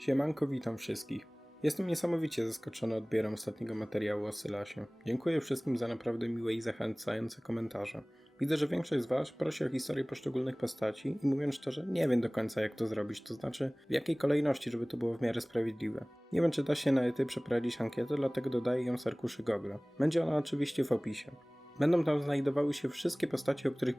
Siemanko, witam wszystkich. Jestem niesamowicie zaskoczony odbierem ostatniego materiału o Sylasie. Dziękuję wszystkim za naprawdę miłe i zachęcające komentarze. Widzę, że większość z Was prosi o historię poszczególnych postaci i mówiąc szczerze, nie wiem do końca jak to zrobić, to znaczy w jakiej kolejności, żeby to było w miarę sprawiedliwe. Nie wiem, czy da się na ety przeprowadzić ankietę, dlatego dodaję ją z arkuszy Google. Będzie ona oczywiście w opisie. Będą tam znajdowały się wszystkie postacie, o których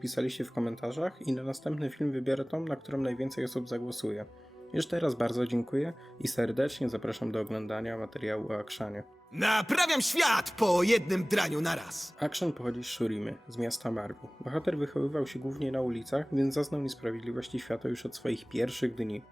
pisaliście w komentarzach i na następny film wybiorę tą, na którą najwięcej osób zagłosuje. Już teraz bardzo dziękuję i serdecznie zapraszam do oglądania materiału o Akshanie. Naprawiam świat po jednym draniu naraz. Akshan pochodzi z Shurimy, z miasta Marwi. Bohater wychowywał się głównie na ulicach, więc zaznał niesprawiedliwości świata już od swoich pierwszych dni.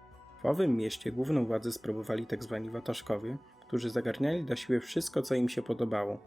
W owym mieście główną władzę sprawowali tzw. wataszkowie, którzy zagarniali na siłę wszystko, co im się podobało.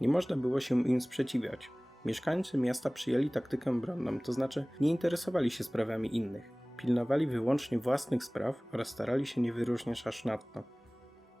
Nie można było się im sprzeciwiać. Mieszkańcy miasta przyjęli taktykę bronną, to znaczy nie interesowali się sprawami innych. Pilnowali wyłącznie własnych spraw oraz starali się nie wyróżniać aż nadto.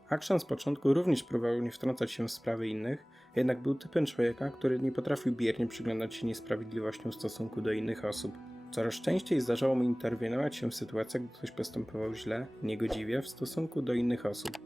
Akshan z początku również próbował nie wtrącać się w sprawy innych, jednak był typem człowieka, który nie potrafił biernie przyglądać się niesprawiedliwościom w stosunku do innych osób. Coraz częściej zdarzało mu interweniować się w sytuacjach, gdy ktoś postępował źle, niegodziwie w stosunku do innych osób.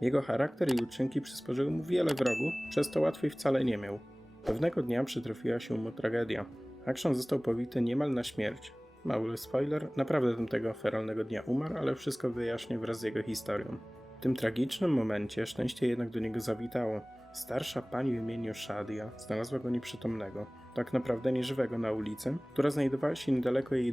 Jego charakter i uczynki przysporzyły mu wiele wrogów, przez to łatwiej wcale nie miał. Pewnego dnia przytrafiła się mu tragedia. Akshan został powity niemal na śmierć. Mały spoiler, naprawdę tamtego feralnego dnia umarł, ale wszystko wyjaśnię wraz z jego historią. W tym tragicznym momencie szczęście jednak do niego zawitało. Starsza pani w imieniu Shadia znalazła go nieprzytomnego, tak naprawdę nieżywego na ulicy, która znajdowała się niedaleko jej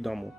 domu.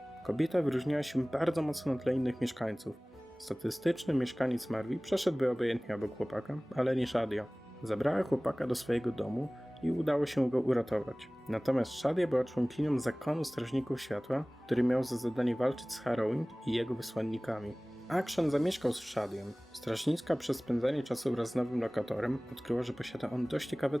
Kobieta wyróżniała się bardzo mocno na tle innych mieszkańców. Statystyczny mieszkaniec Marwi przeszedłby obojętnie obok chłopaka, ale nie Shadia. Zabrała chłopaka do swojego domu i udało się go uratować. Natomiast Shadia była członkinią zakonu Strażników Światła, który miał za zadanie walczyć z Harrowing i jego wysłannikami. Akshan zamieszkał z Shadiem. Strażniczka przez spędzanie czasu wraz z nowym lokatorem odkryła, że posiada on dość ciekawe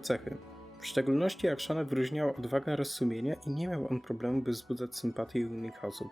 cechy. W szczególności Akshana wyróżniała odwaga oraz i nie miał on problemu, by wzbudzać sympatię innych osób.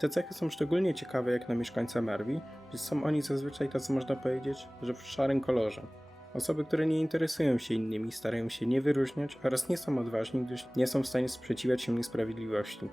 Te cechy są szczególnie ciekawe jak na mieszkańca Marwi, gdyż są oni zazwyczaj tacy można powiedzieć, że w szarym kolorze. Osoby, które nie interesują się innymi, starają się nie wyróżniać oraz nie są odważni, gdyż nie są w stanie sprzeciwiać się niesprawiedliwości.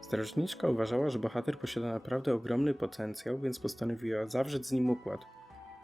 Strażniczka uważała, że bohater posiada naprawdę ogromny potencjał, więc postanowiła zawrzeć z nim układ.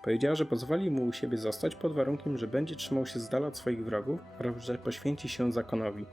Powiedziała, że pozwoli mu u siebie zostać pod warunkiem, że będzie trzymał się z dala od swoich wrogów oraz że poświęci się zakonowi.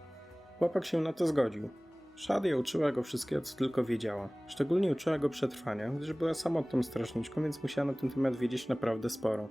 Chłopak się na to zgodził. Shadia uczyła go wszystkiego, co tylko wiedziała. Szczególnie uczyła go przetrwania, gdyż była samotną strażniczką, więc musiała na ten temat wiedzieć naprawdę sporo.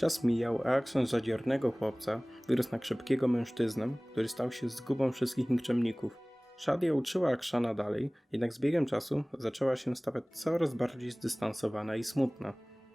Czas mijał, a Akson z zadziornego chłopca wyrósł na krzepkiego mężczyznę, który stał się zgubą wszystkich nikczemników. Shadia uczyła Akshana dalej, jednak z biegiem czasu zaczęła się stawać coraz bardziej zdystansowana i smutna.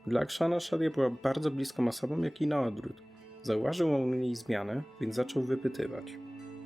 Dla Akshana Shadia była bardzo bliską osobą, jak i na odwrót. Zauważył on niej zmianę, więc zaczął wypytywać.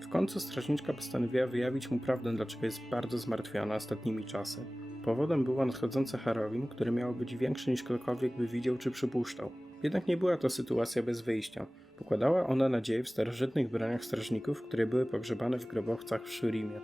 W końcu strażniczka postanowiła wyjawić mu prawdę, dlaczego jest bardzo zmartwiona ostatnimi czasy. Powodem było nadchodzące Harrowin, które miało być większe niż ktokolwiek by widział czy przypuszczał. Jednak nie była to sytuacja bez wyjścia. Pokładała ona nadzieję w starożytnych broniach strażników, które były pogrzebane w grobowcach w Shurimie.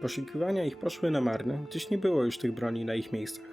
Poszukiwania ich poszły na marne, gdyż nie było już tych broni na ich miejscach.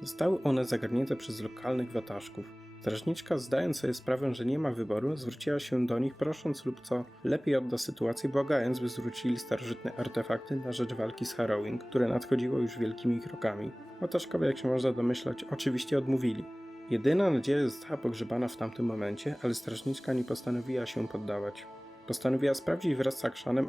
Zostały one zagarnięte przez lokalnych wataszków. Strażniczka, zdając sobie sprawę, że nie ma wyboru, zwróciła się do nich prosząc lub co lepiej odda sytuację, błagając, by zwrócili starożytne artefakty na rzecz walki z Harrowing, które nadchodziło już wielkimi krokami. Wataszkowie, jak się można domyślać, oczywiście odmówili. Jedyna nadzieja została pogrzebana w tamtym momencie, ale strażniczka nie postanowiła się poddawać. Postanowiła sprawdzić wraz z Akshanem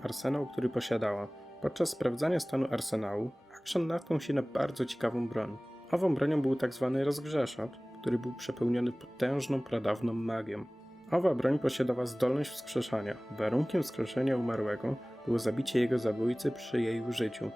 arsenał, który posiadała. Podczas sprawdzania stanu arsenału, Akshan natknął się na bardzo ciekawą broń. Ową bronią był tzw. rozgrzeszacz, który był przepełniony potężną, pradawną magią. Owa broń posiadała zdolność wskrzeszania. Warunkiem wskrzeszenia umarłego było zabicie jego zabójcy przy jej użyciu.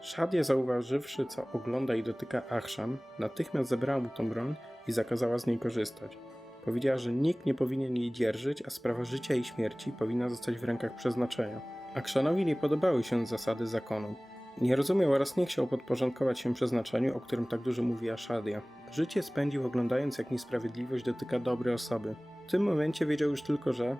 Shadia zauważywszy, co ogląda i dotyka Achshan, natychmiast zabrała mu tą broń i zakazała z niej korzystać. Powiedziała, że nikt nie powinien jej dzierżyć, a sprawa życia i śmierci powinna zostać w rękach przeznaczenia. Akshanowi nie podobały się zasady zakonu. Nie rozumiał oraz nie chciał podporządkować się przeznaczeniu, o którym tak dużo mówiła Shadia. Życie spędził oglądając, jak niesprawiedliwość dotyka dobrej osoby. W tym momencie wiedział już tylko, że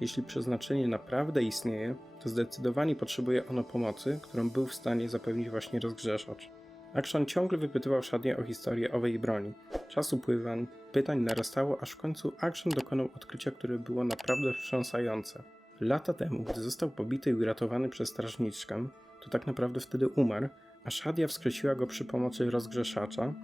jeśli przeznaczenie naprawdę istnieje, to zdecydowanie potrzebuje ono pomocy, którą był w stanie zapewnić właśnie rozgrzeszacz. Akshan ciągle wypytywał Shadię o historię owej broni. Czas upływał, pytań narastało, aż w końcu Akshan dokonał odkrycia, które było naprawdę wstrząsające. Lata temu, gdy został pobity i uratowany przez strażniczkę, to tak naprawdę wtedy umarł, a Shadia wskrzesiła go przy pomocy rozgrzeszacza,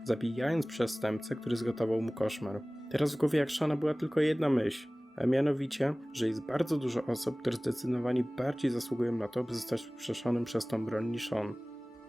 zabijając przestępcę, który zgotował mu koszmar. Teraz w głowie Akshana była tylko jedna myśl, a mianowicie, że jest bardzo dużo osób, które zdecydowanie bardziej zasługują na to, by zostać wskrzeszonym przez tą broń niż on.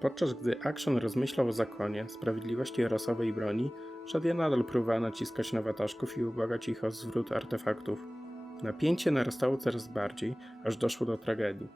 Podczas gdy Action rozmyślał o zakonie, sprawiedliwości rasowej broni, Shadia nadal próbowała naciskać na wataszków i ubłagać ich o zwrót artefaktów. Napięcie narastało coraz bardziej, aż doszło do tragedii.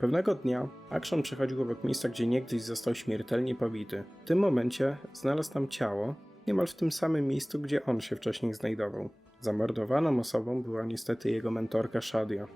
Pewnego dnia Action przechodził obok miejsca, gdzie niegdyś został śmiertelnie pobity. W tym momencie znalazł tam ciało, niemal w tym samym miejscu, gdzie on się wcześniej znajdował. Zamordowaną osobą była niestety jego mentorka Shadia.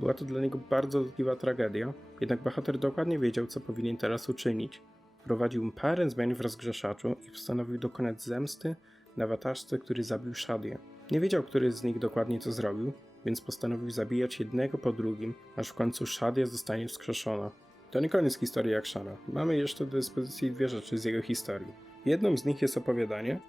Była to dla niego bardzo dotkliwa tragedia, jednak bohater dokładnie wiedział, co powinien teraz uczynić. Wprowadził parę zmian w rozgrzeszaczu i postanowił dokonać zemsty na wataszce, który zabił Shadię. Nie wiedział, który z nich dokładnie to zrobił, więc postanowił zabijać jednego po drugim, aż w końcu Shadia zostanie wskrzeszona. To nie koniec historii Akshana. Mamy jeszcze do dyspozycji dwie rzeczy z jego historii. Jedną z nich jest opowiadanie w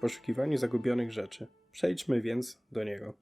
poszukiwaniu zagubionych rzeczy. Przejdźmy więc do niego.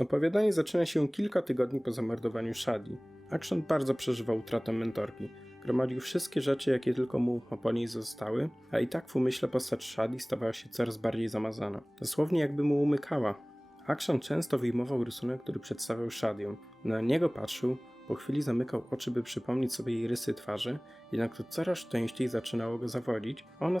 Opowiadanie zaczyna się kilka tygodni po zamordowaniu Shadi. Action bardzo przeżywał utratę mentorki. Gromadził wszystkie rzeczy, jakie tylko mu po niej zostały, a i tak w umyśle postać Shadi stawała się coraz bardziej zamazana. Dosłownie jakby mu umykała. Action często wyjmował rysunek, który przedstawiał Shadię. Na niego patrzył, po chwili zamykał oczy, by przypomnieć sobie jej rysy twarzy, jednak to coraz częściej zaczynało go zawodzić, a ona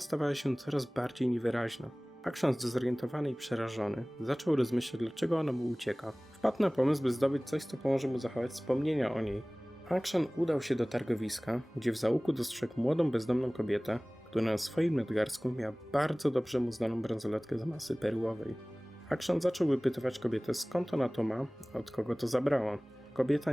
stawała się coraz bardziej niewyraźna. Action zdezorientowany i przerażony, zaczął rozmyślać, dlaczego ona mu ucieka. Wpadł na pomysł, by zdobyć coś, co pomoże mu zachować wspomnienia o niej. Action udał się do targowiska, gdzie w zaułku dostrzegł młodą, bezdomną kobietę, która na swoim nadgarsku miała bardzo dobrze mu znaną bransoletkę z masy perłowej. Action zaczął wypytywać kobietę, skąd ona to ma, od kogo to zabrała. Kobieta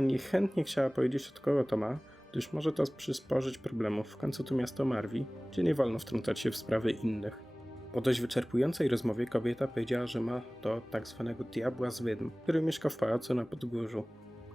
niechętnie chciała powiedzieć, od kogo to ma, gdyż może to przysporzyć problemów. W końcu to miasto Marwi, gdzie nie wolno wtrącać się w sprawy innych. Po dość wyczerpującej rozmowie kobieta powiedziała, że ma to tak zwanego diabła z wydm, który mieszka w pałacu na Podgórzu.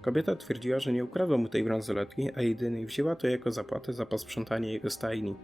Kobieta twierdziła, że nie ukradła mu tej bransoletki, a jedynie wzięła to jako zapłatę za posprzątanie jego stajni.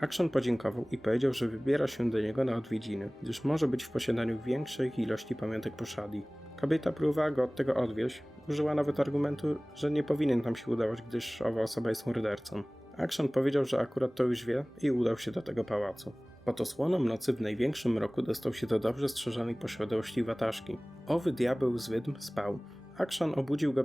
Action podziękował i powiedział, że wybiera się do niego na odwiedziny, gdyż może być w posiadaniu większej ilości pamiątek po Shadi. Kobieta próbowała go od tego odwieźć, użyła nawet argumentu, że nie powinien tam się udawać, gdyż owa osoba jest mordercą. Action powiedział, że akurat to już wie i udał się do tego pałacu. Pod osłoną nocy w największym mroku dostał się do dobrze strzeżonej posiadłości wataszki. Owy diabeł z wydm spał. Action obudził go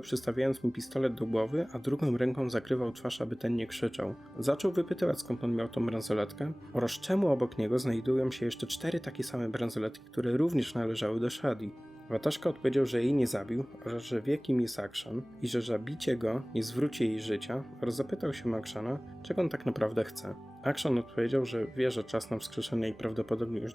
przystawiając mu pistolet do głowy, a drugą ręką zakrywał twarz, aby ten nie krzyczał. Zaczął wypytywać skąd on miał tą bransoletkę oraz czemu obok niego znajdują się jeszcze cztery takie same bransoletki, które również należały do Shadi. Wataszka odpowiedział, że jej nie zabił oraz że wie kim jest Action i że zabicie go nie zwróci jej życia oraz zapytał się Actiona, czego on tak naprawdę chce. Action odpowiedział, że wie, że czas na wskrzeszenie jej prawdopodobnie już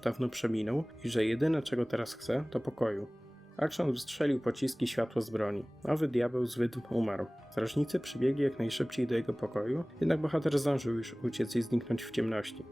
dawno przeminął i że jedyne czego teraz chce to pokoju. Action wystrzelił pociski światło z broni. Nowy diabeł z wydm umarł. Strażnicy przybiegli jak najszybciej do jego pokoju, jednak bohater zdążył już uciec i zniknąć w ciemności.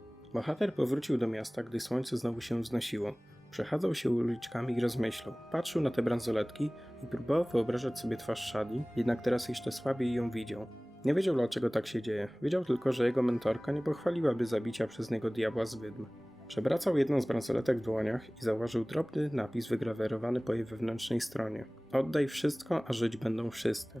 Bohater powrócił do miasta, gdy słońce znowu się wznosiło. Przechadzał się uliczkami i rozmyślał. Patrzył na te bransoletki i próbował wyobrażać sobie twarz Shadi, jednak teraz jeszcze słabiej ją widział. Nie wiedział dlaczego tak się dzieje. Wiedział tylko, że jego mentorka nie pochwaliłaby zabicia przez niego diabła z wydm. Przebracał jedną z bransoletek w dłoniach i zauważył drobny napis wygrawerowany po jej wewnętrznej stronie. Oddaj wszystko, a żyć będą wszyscy.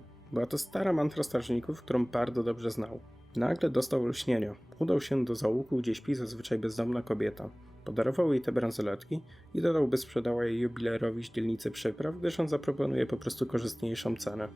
Była to stara mantra strażników, którą bardzo dobrze znał. Nagle dostał lśnienia. Udał się do zaułku, gdzie śpi zazwyczaj bezdomna kobieta. Podarował jej te bransoletki i dodał, by sprzedała je jubilerowi z dzielnicy przypraw, gdyż on zaproponuje po prostu korzystniejszą cenę.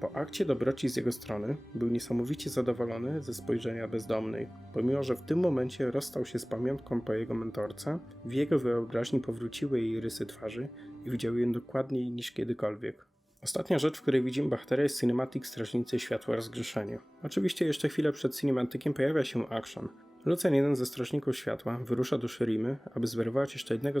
Po akcie dobroci z jego strony był niesamowicie zadowolony ze spojrzenia bezdomnej. Pomimo, że w tym momencie rozstał się z pamiątką po jego mentorce, w jego wyobraźni powróciły jej rysy twarzy i widział ją dokładniej niż kiedykolwiek. Ostatnia rzecz, w której widzimy bohatera jest Cinematic Strażnicy Światła Rozgrzeszenia. Oczywiście jeszcze chwilę przed cinematykiem pojawia się action. Lucian, jeden ze Strażników Światła, wyrusza do Shurimy, aby zweryfować jeszcze jednego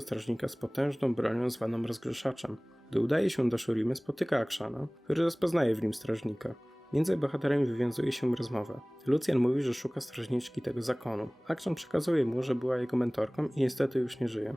strażnika z potężną bronią zwaną Rozgrzeszaczem. Gdy udaje się do Shurimy, spotyka Akshana, który rozpoznaje w nim strażnika. Między bohaterami wywiązuje się rozmowa. Lucjan mówi, że szuka strażniczki tego zakonu. Akshan przekazuje mu, że była jego mentorką i niestety już nie żyje.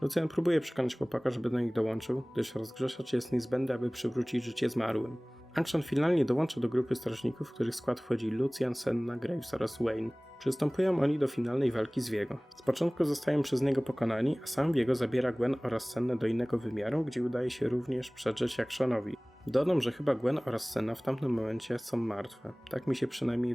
Lucjan próbuje przekonać chłopaka, żeby do nich dołączył, gdyż rozgrzeszacz jest niezbędny, aby przywrócić życie zmarłym. Action finalnie dołącza do grupy strażników, w których skład wchodzi Lucian, Senna, Graves oraz Wayne. Przystępują oni do finalnej walki z Viego. Z początku zostają przez niego pokonani, a sam Viego zabiera Gwen oraz Sennę do innego wymiaru, gdzie udaje się również przedrzeć Actionowi. Dodam, że chyba Gwen oraz Senna w tamtym momencie są martwe. Tak mi się przynajmniej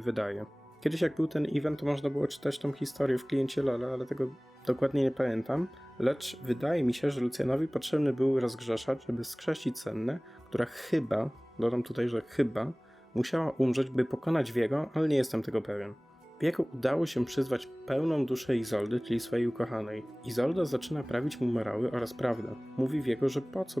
wydaje. Kiedyś jak był ten event, to można było czytać tą historię w kliencie Lola, ale tego dokładnie nie pamiętam. Lecz wydaje mi się, że Lucjanowi potrzebny był rozgrzeszacz, żeby skrzesić Sennę, która chyba, dodam tutaj, że chyba, musiała umrzeć, by pokonać Wiego, ale nie jestem tego pewien. Wiego udało się przyzwać pełną duszę Izoldy, czyli swojej ukochanej. Izolda zaczyna prawić mu morały oraz prawdę. Mówi Wiego, że po co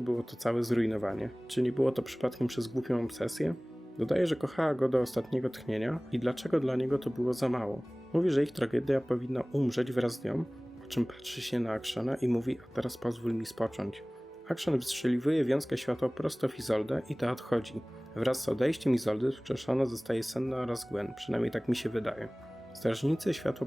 było to całe zrujnowanie? Czy nie było to przypadkiem przez głupią obsesję? Dodaje, że kochała go do ostatniego tchnienia i dlaczego dla niego to było za mało. Mówi, że ich tragedia powinna umrzeć wraz z nią, po czym patrzy się na Akshana i mówi, a teraz pozwól mi spocząć. Akshan wystrzeliwuje wiązkę światła prosto w Izoldę i ta odchodzi. Wraz z odejściem Izoldy wskrzeszona zostaje Senna oraz Gwen, przynajmniej tak mi się wydaje. Strażnicy światło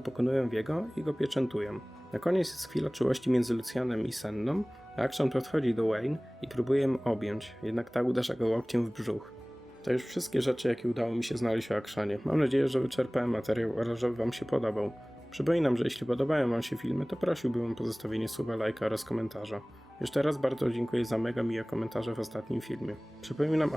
pokonują Wiego i go pieczętują. Na koniec jest chwila czułości między Lucjanem i Senną, a Akshan podchodzi do Wayne i próbuje ją objąć, jednak ta uderza go łokciem w brzuch. To już wszystkie rzeczy, jakie udało mi się znaleźć o Akshanie. Mam nadzieję, że wyczerpałem materiał oraz że Wam się podobał. Przypominam, że jeśli podobają Wam się filmy, to prosiłbym o pozostawienie suba, lajka oraz komentarza. Jeszcze raz bardzo dziękuję za mega miłe komentarze w ostatnim filmie. Przypominam o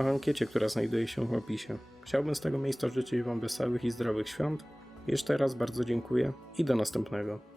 ankiecie, która znajduje się w opisie. Chciałbym z tego miejsca życzyć Wam wesołych i zdrowych świąt. Jeszcze raz bardzo dziękuję i do następnego.